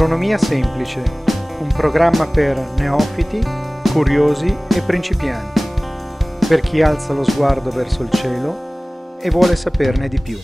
Astronomia semplice, un programma per neofiti, curiosi e principianti, per chi alza lo sguardo verso il cielo e vuole saperne di più.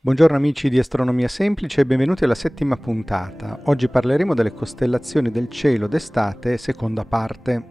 Buongiorno amici di Astronomia Semplice e benvenuti alla settima puntata. Oggi parleremo delle costellazioni del cielo d'estate, seconda parte.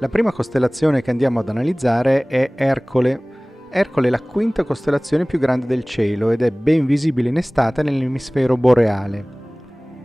La prima costellazione che andiamo ad analizzare è Ercole, Ercole è la quinta costellazione più grande del cielo ed è ben visibile in estate nell'emisfero boreale.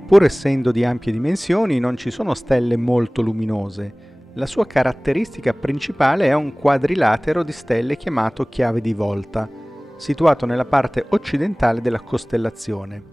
Pur essendo di ampie dimensioni, non ci sono stelle molto luminose. La sua caratteristica principale è un quadrilatero di stelle chiamato chiave di volta, situato nella parte occidentale della costellazione.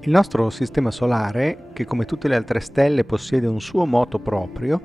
Il nostro sistema solare, che come tutte le altre stelle possiede un suo moto proprio,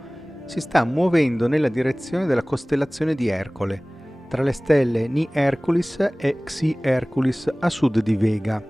si sta muovendo nella direzione della costellazione di Ercole, tra le stelle Ni Herculis e Xi Herculis a sud di Vega.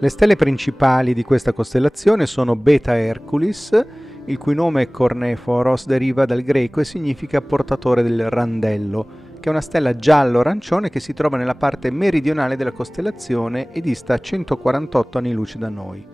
Le stelle principali di questa costellazione sono Beta Herculis, il cui nome Corneforos deriva dal greco e significa portatore del randello, che è una stella giallo-arancione che si trova nella parte meridionale della costellazione e dista 148 anni luce da noi.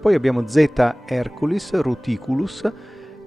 Poi abbiamo Zeta Herculis Ruticulus,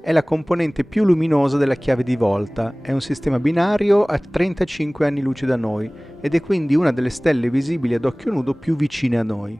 è la componente più luminosa della chiave di volta, è un sistema binario a 35 anni luce da noi ed è quindi una delle stelle visibili ad occhio nudo più vicine a noi.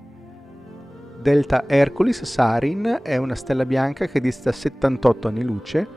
Delta Herculis Sarin è una stella bianca che dista 78 anni luce.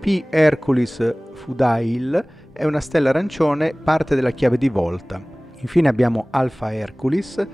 P Herculis Fudail è una stella arancione, parte della chiave di volta. Infine abbiamo Alpha Herculis,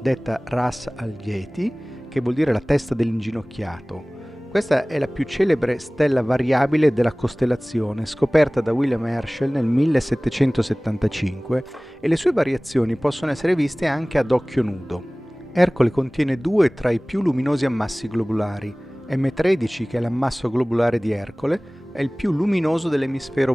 detta Ras Algeti, che vuol dire la testa dell'inginocchiato. Questa è la più celebre stella variabile della costellazione, scoperta da William Herschel nel 1775 e le sue variazioni possono essere viste anche ad occhio nudo. Ercole contiene due tra i più luminosi ammassi globulari. M13, che è l'ammasso globulare di Ercole, è il più luminoso dell'emisfero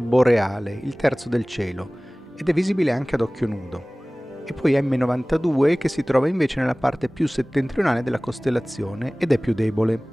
boreale, il terzo del cielo, ed è visibile anche ad occhio nudo. E poi M92 che si trova invece nella parte più settentrionale della costellazione ed è più debole.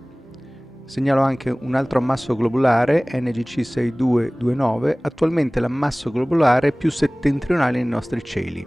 Segnalo anche un altro ammasso globulare, NGC 6229, attualmente l'ammasso globulare più settentrionale nei nostri cieli.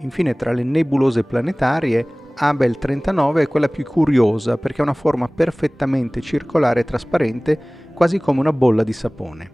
Infine tra le nebulose planetarie, Abel 39 è quella più curiosa perché ha una forma perfettamente circolare e trasparente, quasi come una bolla di sapone.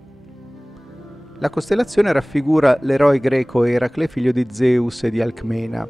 La costellazione raffigura l'eroe greco Eracle, figlio di Zeus e di Alcmena,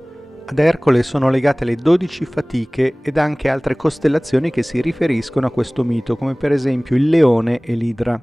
ad Ercole sono legate le dodici fatiche ed anche altre costellazioni che si riferiscono a questo mito, come per esempio il leone e l'idra.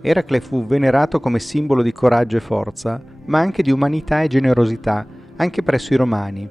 Eracle fu venerato come simbolo di coraggio e forza, ma anche di umanità e generosità, anche presso i romani.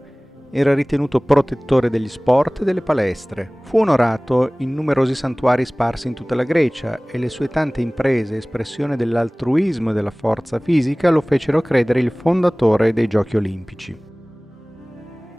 Era ritenuto protettore degli sport e delle palestre. Fu onorato in numerosi santuari sparsi in tutta la Grecia e le sue tante imprese, espressione dell'altruismo e della forza fisica, lo fecero credere il fondatore dei Giochi olimpici.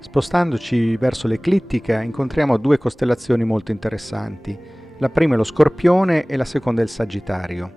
Spostandoci verso l'eclittica incontriamo due costellazioni molto interessanti. La prima è lo Scorpione e la seconda è il Sagittario.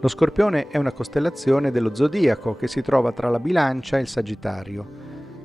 Lo Scorpione è una costellazione dello zodiaco che si trova tra la Bilancia e il Sagittario.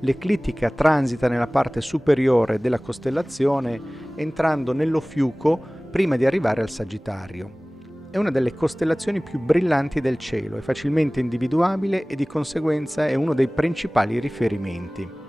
L'eclittica transita nella parte superiore della costellazione entrando nello fiuco prima di arrivare al Sagittario. È una delle costellazioni più brillanti del cielo, è facilmente individuabile e di conseguenza è uno dei principali riferimenti.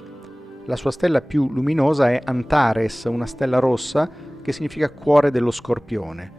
La sua stella più luminosa è Antares, una stella rossa che significa cuore dello scorpione.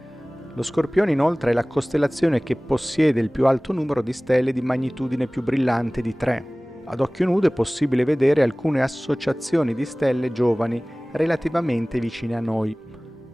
Lo scorpione inoltre è la costellazione che possiede il più alto numero di stelle di magnitudine più brillante di 3. Ad occhio nudo è possibile vedere alcune associazioni di stelle giovani relativamente vicine a noi.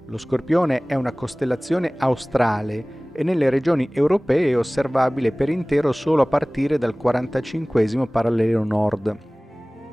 Lo scorpione è una costellazione australe e nelle regioni europee è osservabile per intero solo a partire dal 45 parallelo nord.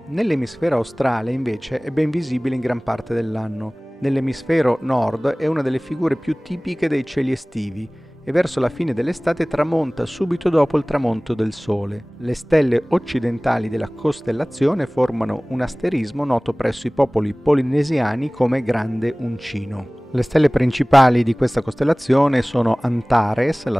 Nell'emisfero australe invece è ben visibile in gran parte dell'anno. Nell'emisfero nord è una delle figure più tipiche dei cieli estivi e verso la fine dell'estate tramonta subito dopo il tramonto del Sole. Le stelle occidentali della costellazione formano un asterismo noto presso i popoli polinesiani come Grande Uncino. Le stelle principali di questa costellazione sono Antares, la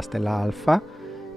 stella Alfa,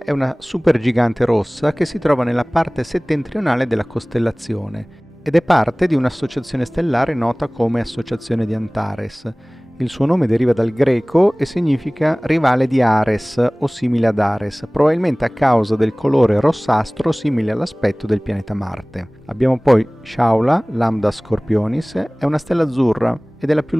è una supergigante rossa che si trova nella parte settentrionale della costellazione ed è parte di un'associazione stellare nota come Associazione di Antares. Il suo nome deriva dal greco e significa rivale di Ares o simile ad Ares, probabilmente a causa del colore rossastro simile all'aspetto del pianeta Marte. Abbiamo poi Shaula, Lambda Scorpionis, è una stella azzurra ed è la più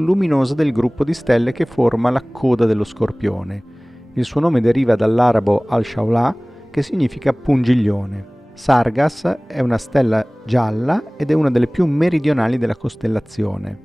luminosa del gruppo di stelle che forma la coda dello Scorpione. Il suo nome deriva dall'arabo al-Shaula, che significa pungiglione. Sargas è una stella gialla ed è una delle più meridionali della costellazione.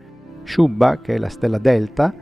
Shubba, che è la stella Delta,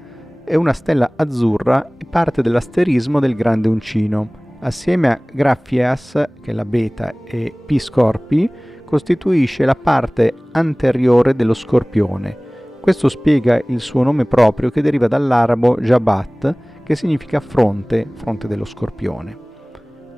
è una stella azzurra e parte dell'asterismo del Grande Uncino. Assieme a Graphias, che è la Beta, e P Scorpi, costituisce la parte anteriore dello Scorpione. Questo spiega il suo nome proprio che deriva dall'arabo Jabat, che significa fronte, fronte dello Scorpione.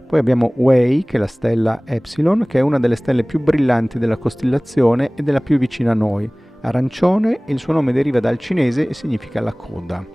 Poi abbiamo Wei, che è la stella Epsilon, che è una delle stelle più brillanti della costellazione ed è la più vicina a noi arancione il suo nome deriva dal cinese e significa la coda.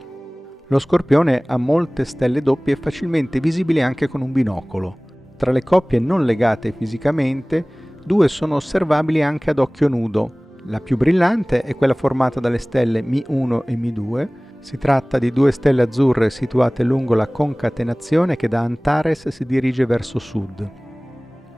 Lo scorpione ha molte stelle doppie facilmente visibili anche con un binocolo. Tra le coppie non legate fisicamente, due sono osservabili anche ad occhio nudo. La più brillante è quella formata dalle stelle Mi1 e Mi2. Si tratta di due stelle azzurre situate lungo la concatenazione che da Antares si dirige verso sud.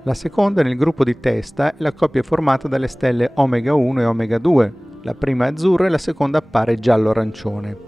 La seconda nel gruppo di testa è la coppia formata dalle stelle Omega 1 e Omega 2. La prima è azzurra e la seconda appare giallo-arancione.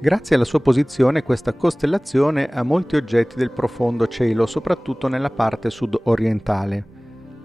Grazie alla sua posizione questa costellazione ha molti oggetti del profondo cielo, soprattutto nella parte sud-orientale.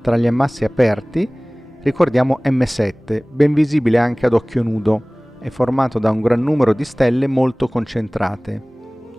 Tra gli ammassi aperti ricordiamo M7, ben visibile anche ad occhio nudo, è formato da un gran numero di stelle molto concentrate.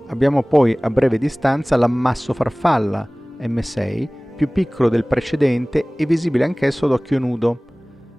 Abbiamo poi a breve distanza l'ammasso farfalla, M6, più piccolo del precedente e visibile anch'esso ad occhio nudo.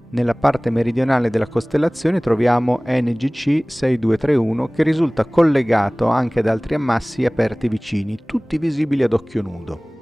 Nella parte meridionale della costellazione troviamo NGC 6231 che risulta collegato anche ad altri ammassi aperti vicini, tutti visibili ad occhio nudo.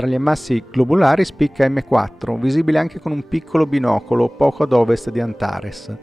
Tra gli ammassi globulari spicca M4, visibile anche con un piccolo binocolo poco ad ovest di Antares,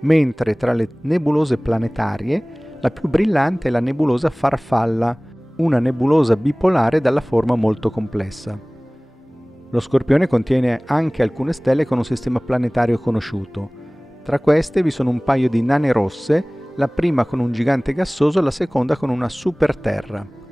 mentre tra le nebulose planetarie la più brillante è la nebulosa Farfalla, una nebulosa bipolare dalla forma molto complessa. Lo Scorpione contiene anche alcune stelle con un sistema planetario conosciuto. Tra queste vi sono un paio di nane rosse, la prima con un gigante gassoso e la seconda con una superterra.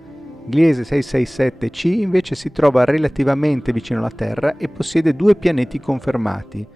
Gliese 667c invece si trova relativamente vicino alla Terra e possiede due pianeti confermati.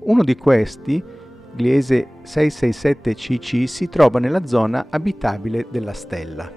Uno di questi, Gliese 667cc, si trova nella zona abitabile della stella.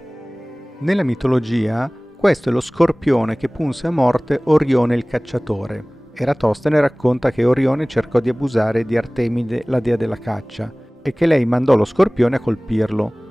Nella mitologia, questo è lo scorpione che punse a morte Orione il cacciatore. Eratostene racconta che Orione cercò di abusare di Artemide, la dea della caccia, e che lei mandò lo scorpione a colpirlo.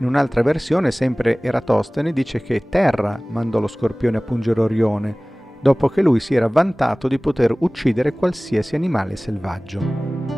In un'altra versione, sempre Eratostene dice che Terra mandò lo scorpione a pungere Orione, dopo che lui si era vantato di poter uccidere qualsiasi animale selvaggio.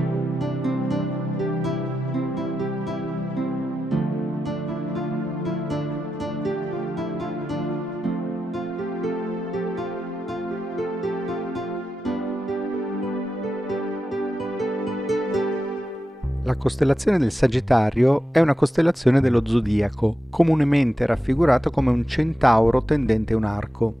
Costellazione del Sagittario è una costellazione dello zodiaco, comunemente raffigurato come un centauro tendente un arco.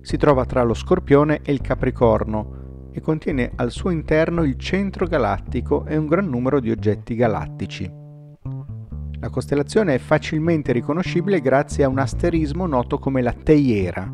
Si trova tra lo Scorpione e il Capricorno e contiene al suo interno il centro galattico e un gran numero di oggetti galattici. La costellazione è facilmente riconoscibile grazie a un asterismo noto come la Teiera.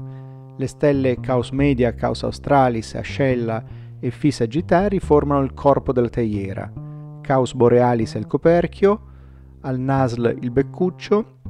Le stelle Caos Media, Caos Australis, Ascella e Phi Sagittari formano il corpo della Teiera Caus borealis è il coperchio, al Nasl il beccuccio,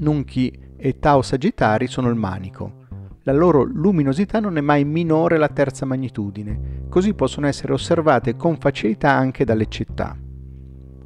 Nunchi e Tau Sagittari sono il manico. La loro luminosità non è mai minore alla terza magnitudine, così possono essere osservate con facilità anche dalle città.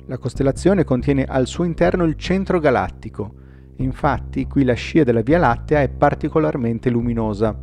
La costellazione contiene al suo interno il centro galattico, infatti qui la scia della Via Lattea è particolarmente luminosa.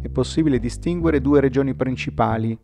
È possibile distinguere due regioni principali,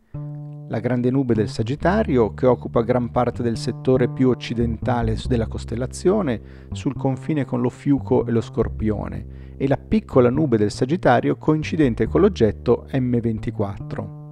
la grande nube del Sagittario, che occupa gran parte del settore più occidentale della costellazione, sul confine con lo Fiuco e lo Scorpione, e la piccola nube del Sagittario coincidente con l'oggetto M24.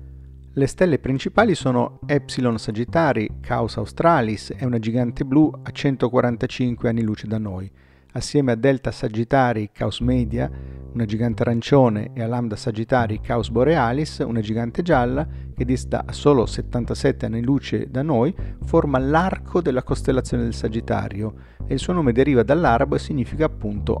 Le stelle principali sono Epsilon Sagittari, Caus Australis, è una gigante blu a 145 anni luce da noi, assieme a Delta Sagittari, Caus Media, una gigante arancione, e a Lambda Sagittari, Caus Borealis, una gigante gialla, che dista a solo 77 anni luce da noi, forma l'arco della costellazione del Sagittario e il suo nome deriva dall'arabo e significa appunto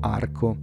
arco.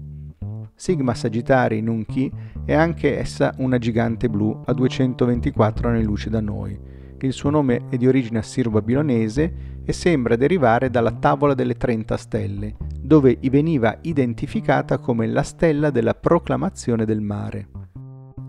Sigma Sagittari Nunchi è anche essa una gigante blu a 224 anni luce da noi. Il suo nome è di origine assiro-babilonese e sembra derivare dalla tavola delle 30 stelle, dove veniva identificata come la stella della proclamazione del mare.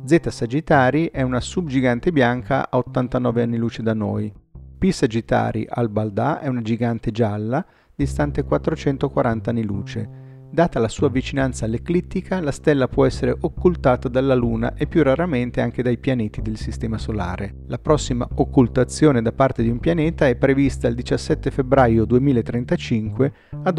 Z Sagittari è una subgigante bianca a 89 anni luce da noi. P Sagittari al Baldà è una gigante gialla distante 440 anni luce Data la sua vicinanza all'eclittica, la stella può essere occultata dalla Luna e più raramente anche dai pianeti del Sistema Solare. La prossima occultazione da parte di un pianeta è prevista il 17 febbraio 2035 ad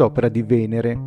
opera di Venere.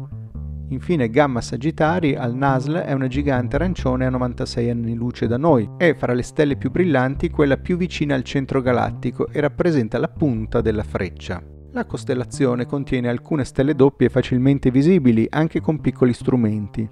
Infine Gamma Sagittari al Nasl è una gigante arancione a 96 anni luce da noi, è fra le stelle più brillanti quella più vicina al centro galattico e rappresenta la punta della freccia. La costellazione contiene alcune stelle doppie facilmente visibili anche con piccoli strumenti.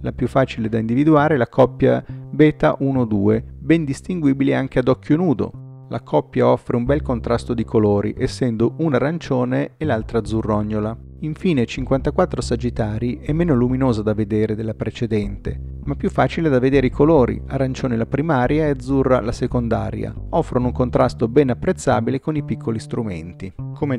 La più facile da individuare è la coppia Beta 1-2, ben distinguibili anche ad occhio nudo. La coppia offre un bel contrasto di colori, essendo una arancione e l'altra azzurrognola. Infine 54 Sagittari è meno luminosa da vedere della precedente, ma più facile da vedere i colori, arancione la primaria e azzurra la secondaria. Offrono un contrasto ben apprezzabile con i piccoli strumenti. Come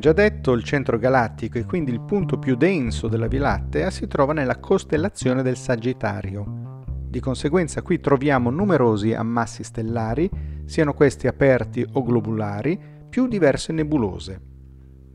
già detto, il centro galattico e quindi il punto più denso della Via Lattea si trova nella costellazione del Sagittario. Di conseguenza qui troviamo numerosi ammassi stellari, siano questi aperti o globulari, più diverse nebulose.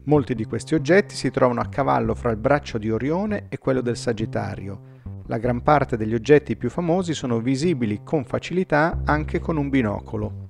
Molti di questi oggetti si trovano a cavallo fra il braccio di Orione e quello del Sagittario. La gran parte degli oggetti più famosi sono visibili con facilità anche con un binocolo.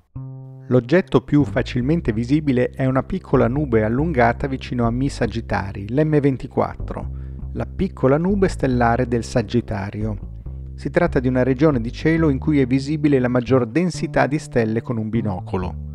L'oggetto più facilmente visibile è una piccola nube allungata vicino a Mi Sagittari, l'M24, la piccola nube stellare del Sagittario. Si tratta di una regione di cielo in cui è visibile la maggior densità di stelle con un binocolo.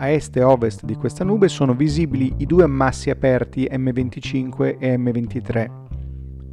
A est e ovest di questa nube sono visibili i due ammassi aperti M25 e M23.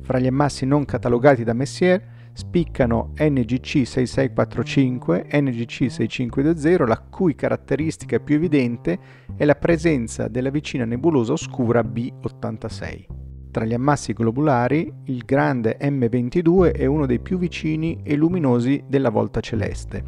Fra gli ammassi non catalogati da Messier spiccano NGC 6645 e NGC 6520, la cui caratteristica più evidente è la presenza della vicina nebulosa oscura B86. Tra gli ammassi globulari, il grande M22 è uno dei più vicini e luminosi della volta celeste.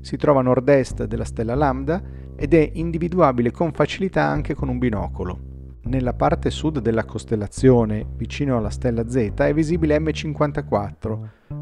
Si trova a nord-est della stella Lambda ed è individuabile con facilità anche con un binocolo. Nella parte sud della costellazione, vicino alla stella Z, è visibile M54,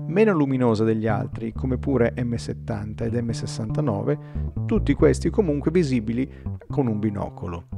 meno luminosa degli altri, come pure M70 ed M69, tutti questi comunque visibili con un binocolo.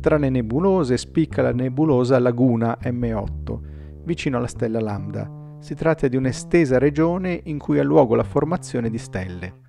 Tra le nebulose spicca la nebulosa Laguna M8, vicino alla stella Lambda. Si tratta di un'estesa regione in cui ha luogo la formazione di stelle.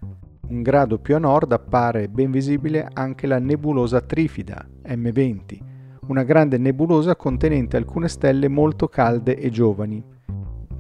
Un grado più a nord appare ben visibile anche la nebulosa Trifida, M20, una grande nebulosa contenente alcune stelle molto calde e giovani.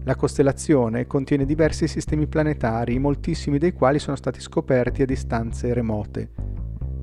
La costellazione contiene diversi sistemi planetari, moltissimi dei quali sono stati scoperti a distanze remote.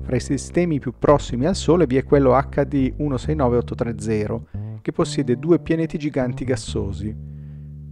Fra i sistemi più prossimi al Sole vi è quello HD 169830, che possiede due pianeti giganti gassosi,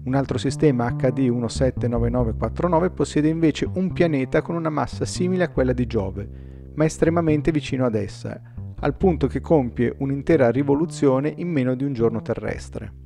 un altro sistema HD 179949 possiede invece un pianeta con una massa simile a quella di Giove, ma estremamente vicino ad essa, al punto che compie un'intera rivoluzione in meno di un giorno terrestre.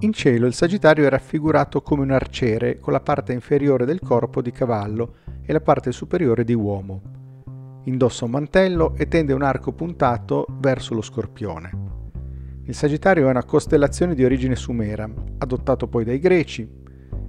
In cielo il Sagittario è raffigurato come un arciere con la parte inferiore del corpo di cavallo e la parte superiore di uomo. Indossa un mantello e tende un arco puntato verso lo scorpione. Il Sagittario è una costellazione di origine sumera, adottato poi dai greci.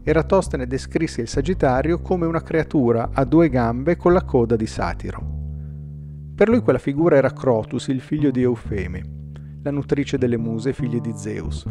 Eratostene descrisse il Sagittario come una creatura a due gambe con la coda di satiro. Per lui quella figura era Crotus, il figlio di Eufeme, la nutrice delle muse, figlie di Zeus.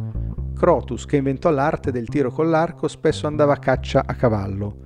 Crotus, che inventò l'arte del tiro con l'arco, spesso andava a caccia a cavallo.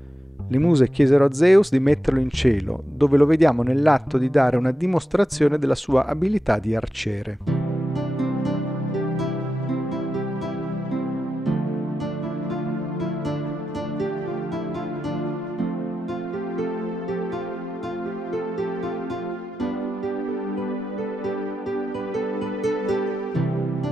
Le muse chiesero a Zeus di metterlo in cielo, dove lo vediamo nell'atto di dare una dimostrazione della sua abilità di arciere.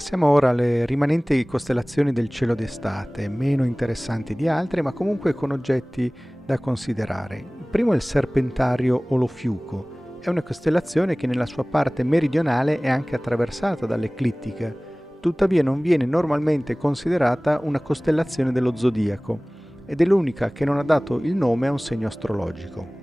Passiamo ora alle rimanenti costellazioni del cielo d'estate, meno interessanti di altre, ma comunque con oggetti da considerare. Il primo è il Serpentario Olofiuco. È una costellazione che nella sua parte meridionale è anche attraversata dall'eclittica, tuttavia non viene normalmente considerata una costellazione dello zodiaco ed è l'unica che non ha dato il nome a un segno astrologico.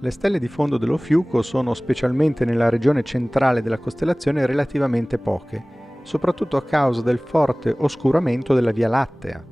Le stelle di fondo dello Fiuco sono, specialmente nella regione centrale della costellazione, relativamente poche, soprattutto a causa del forte oscuramento della Via Lattea.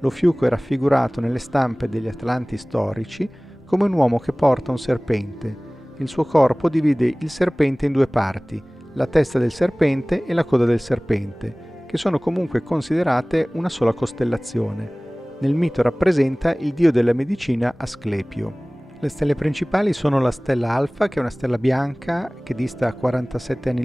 Lo Fiuco è raffigurato nelle stampe degli Atlanti storici come un uomo che porta un serpente. Il suo corpo divide il serpente in due parti, la testa del serpente e la coda del serpente, che sono comunque considerate una sola costellazione. Nel mito rappresenta il dio della medicina Asclepio. Le stelle principali sono la stella Alfa, che è una stella bianca che dista 47 anni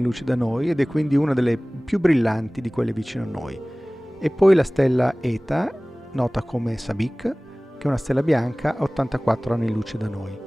luce da noi ed è quindi una delle più brillanti di quelle vicino a noi. E poi la stella Eta, nota come Sabik, che è una stella bianca a 84 anni luce da noi.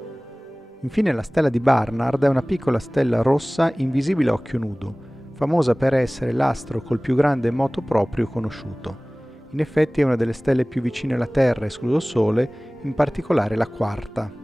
Infine la stella di Barnard è una piccola stella rossa invisibile a occhio nudo, famosa per essere l'astro col più grande moto proprio conosciuto. In effetti è una delle stelle più vicine alla Terra, escluso il Sole, in particolare la quarta.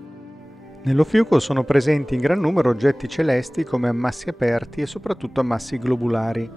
Nello fiuco sono presenti in gran numero oggetti celesti come ammassi aperti e soprattutto ammassi globulari.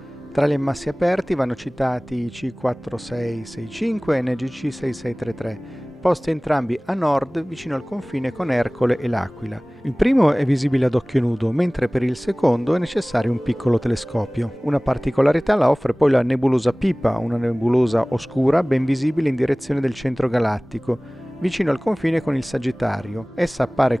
Tra gli ammassi aperti vanno citati C4665 e NGC 6633, posti entrambi a nord vicino al confine con Ercole e l'Aquila. Il primo è visibile ad occhio nudo, mentre per il secondo è necessario un piccolo telescopio. Una particolarità la offre poi la nebulosa Pipa, una nebulosa oscura ben visibile in direzione del centro galattico, vicino al confine con il Sagittario. Essa appare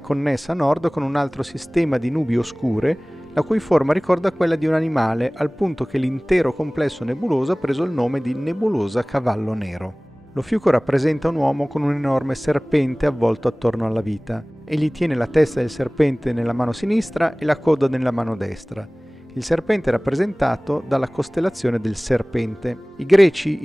connessa a nord con un altro sistema di nubi oscure, la cui forma ricorda quella di un animale, al punto che l'intero complesso nebuloso ha preso il nome di nebulosa cavallo nero. Lo fiuco rappresenta un uomo con un enorme serpente avvolto attorno alla vita. Egli tiene la testa del serpente nella mano sinistra e la coda nella mano destra. Il serpente è rappresentato dalla costellazione del serpente. I greci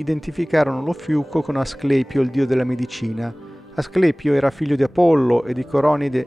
identificarono lo fiuco con Asclepio, il dio della medicina, Asclepio era figlio di Apollo e di Coronide.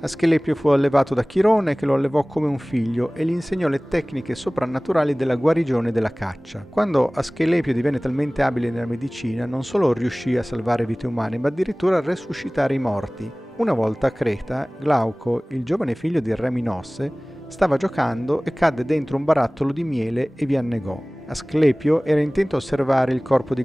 Asclepio fu allevato da Chirone che lo allevò come un figlio e gli insegnò le tecniche soprannaturali della guarigione e della caccia. Quando Asclepio divenne talmente abile nella medicina, non solo riuscì a salvare vite umane, ma addirittura a resuscitare i morti. Una volta a Creta, Glauco, il giovane figlio di re Minosse, stava giocando e cadde dentro un barattolo di miele e vi annegò. Asclepio era intento a osservare il corpo di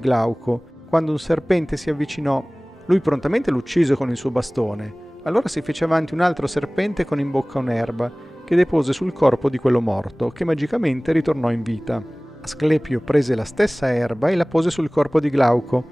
Glauco, quando un serpente si avvicinò lui prontamente l'uccise con il suo bastone. Allora si fece avanti un altro serpente con in bocca un'erba, che depose sul corpo di quello morto, che magicamente ritornò in vita. Asclepio prese la stessa erba e la pose sul corpo di Glauco.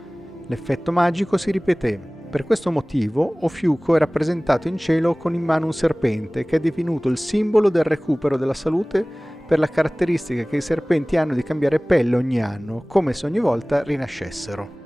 L'effetto magico si ripeté. Per questo motivo Ofiuco è rappresentato in cielo con in mano un serpente, che è divenuto il simbolo del recupero della salute per la caratteristica che i serpenti hanno di cambiare pelle ogni anno, come se ogni volta rinascessero.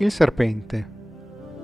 Il serpente.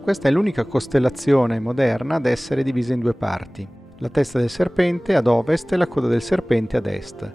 Questa è l'unica costellazione moderna ad essere divisa in due parti, la testa del serpente ad ovest e la coda del serpente ad est.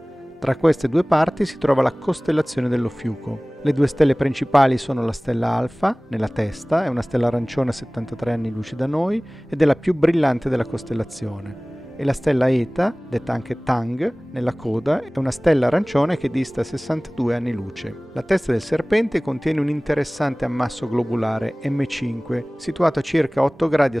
Tra queste due parti si trova la costellazione dello Fiuco. Le due stelle principali sono la stella Alfa, nella testa, è una stella arancione a 73 anni luce da noi ed è la più brillante della costellazione e la stella Eta, detta anche Tang, nella coda, è una stella arancione che dista 62 anni luce. La testa del serpente contiene un interessante ammasso globulare M5, situato a circa 8 gradi a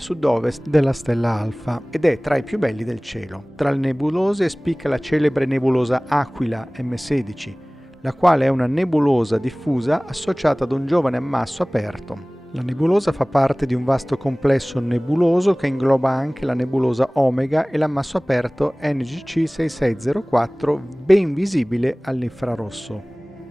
sud-ovest della stella Alfa, ed è tra i più belli del cielo. Tra le nebulose spicca la celebre nebulosa Aquila M16, la quale è una nebulosa diffusa associata ad un giovane ammasso aperto. La nebulosa fa parte di un vasto complesso nebuloso che ingloba anche la nebulosa Omega e l'ammasso aperto NGC 6604 ben visibile all'infrarosso.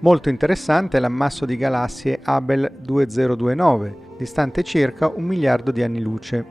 Molto interessante è l'ammasso di galassie Abel 2029, distante circa un miliardo di anni luce.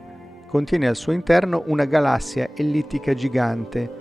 Contiene al suo interno una galassia ellittica gigante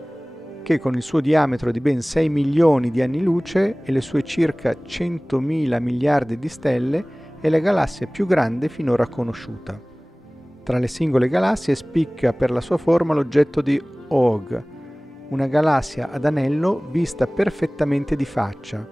che con il suo diametro di ben 6 milioni di anni luce e le sue circa 100.000 miliardi di stelle è la galassia più grande finora conosciuta. Tra le singole galassie spicca per la sua forma l'oggetto di Oog, una galassia ad anello vista perfettamente di faccia.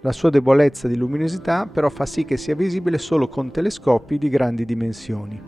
La sua debolezza di luminosità però fa sì che sia visibile solo con telescopi di grandi dimensioni.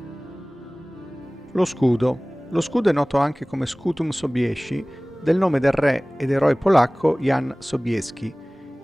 Lo scudo. Lo scudo è noto anche come Scutum Sobieski del nome del re ed eroe polacco Jan Sobieski.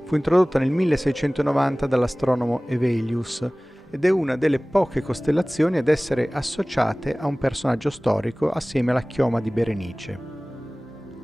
Fu introdotta nel 1690 dall'astronomo Evelius ed è una delle poche costellazioni ad essere associate a un personaggio storico assieme alla chioma di Berenice.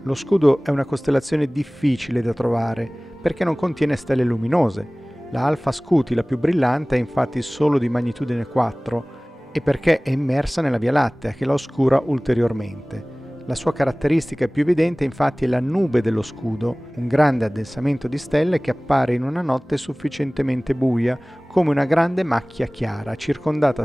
Lo scudo è una costellazione difficile da trovare perché non contiene stelle luminose. La Alpha Scuti, la più brillante, è infatti solo di magnitudine 4 e perché è immersa nella Via Lattea che la oscura ulteriormente. La sua caratteristica più evidente infatti è la nube dello scudo, un grande addensamento di stelle che appare in una notte sufficientemente buia come una grande macchia chiara, circondata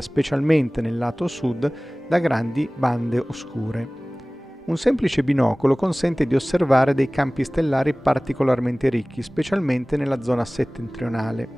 specialmente nel lato sud da grandi bande oscure. Un semplice binocolo consente di osservare dei campi stellari particolarmente ricchi, specialmente nella zona settentrionale.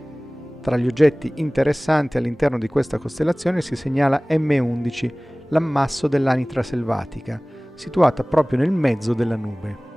Tra gli oggetti interessanti all'interno di questa costellazione si segnala M11, l'ammasso dell'anitra selvatica, situata proprio nel mezzo della nube.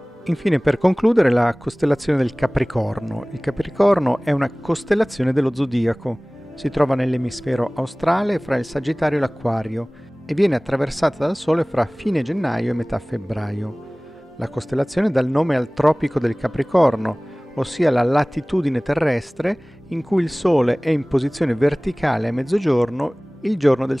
Infine, per concludere, la costellazione del Capricorno. Il Capricorno è una costellazione dello zodiaco. Si trova nell'emisfero australe fra il Sagittario e l'Aquario e viene attraversata dal Sole fra fine gennaio e metà febbraio. La costellazione dà il nome al tropico del Capricorno, ossia la latitudine terrestre in cui il Sole è in posizione verticale a mezzogiorno il giorno del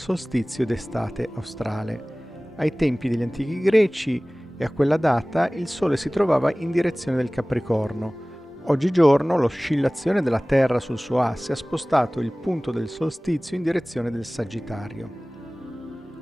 solstizio d'estate australe. Ai tempi degli antichi greci e a quella data il Sole si trovava in direzione del Capricorno. Oggigiorno l'oscillazione della Terra sul suo asse ha spostato il punto del solstizio in direzione del Sagittario.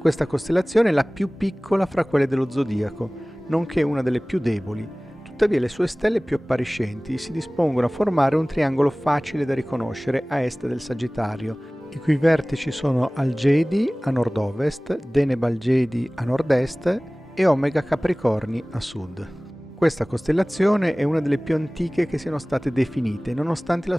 Questa costellazione è la più piccola fra quelle dello zodiaco, nonché una delle più deboli. Tuttavia le sue stelle più appariscenti si dispongono a formare un triangolo facile da riconoscere a est del Sagittario, i cui vertici sono Algedi a nord-ovest, Deneb-Algedi a nord-est e Omega Capricorni a sud. Questa costellazione è una delle più antiche che siano state definite, nonostante la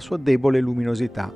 sua debole luminosità.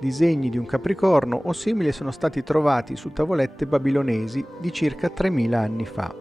Disegni di un capricorno o simili sono stati trovati su tavolette babilonesi di circa 3000 anni fa.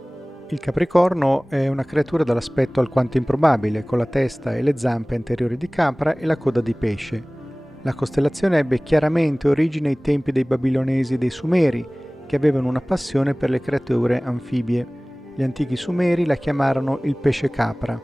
Il capricorno è una creatura dall'aspetto alquanto improbabile, con la testa e le zampe anteriori di capra e la coda di pesce. La costellazione ebbe chiaramente origine ai tempi dei babilonesi e dei sumeri, che avevano una passione per le creature anfibie. Gli antichi sumeri la chiamarono il pesce capra.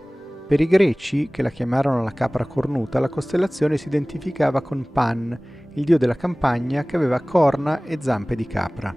Per i greci, che la chiamarono la capra cornuta, la costellazione si identificava con Pan, il dio della campagna che aveva corna e zampe di capra.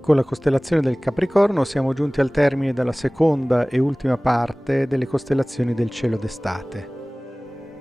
Con la costellazione del Capricorno siamo giunti al termine della seconda e ultima parte delle costellazioni del cielo d'estate.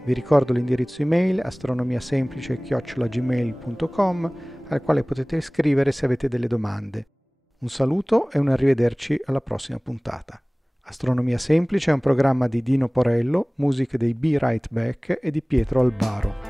Vi ricordo l'indirizzo email astronomiasemplice-gmail.com al quale potete scrivere se avete delle domande. Un saluto e un arrivederci alla prossima puntata. Astronomia Semplice è un programma di Dino Porello, musiche dei Be Right Back e di Pietro Albaro.